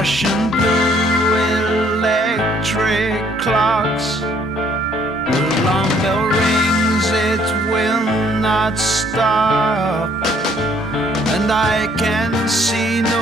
Russian blue electric clocks. The long bell rings, it will not stop. And I can see no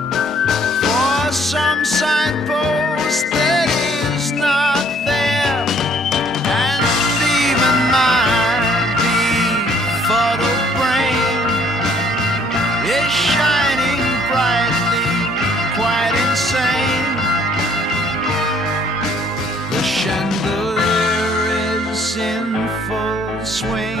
full swing.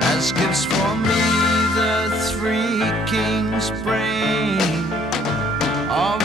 As gifts for me the three kings bring. Of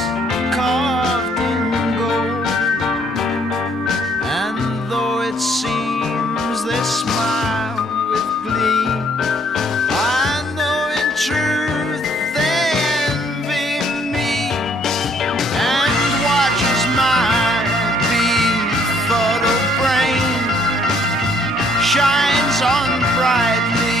shines on brightly,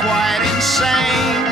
quite insane.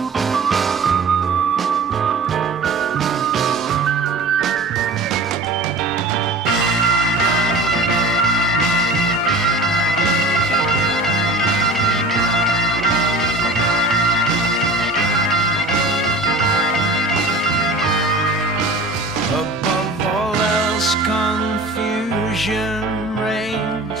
Confusion reigns.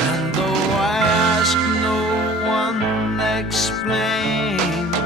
And though I ask, no one explains.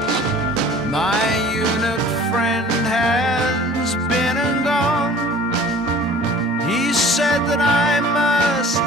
My eunuch friend has been and gone. He said that I must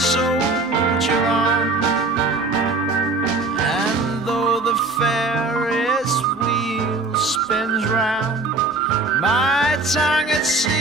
soldier on. And though the Ferris wheel spins round, my tongue it seems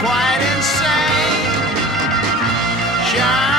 quite insane. Shines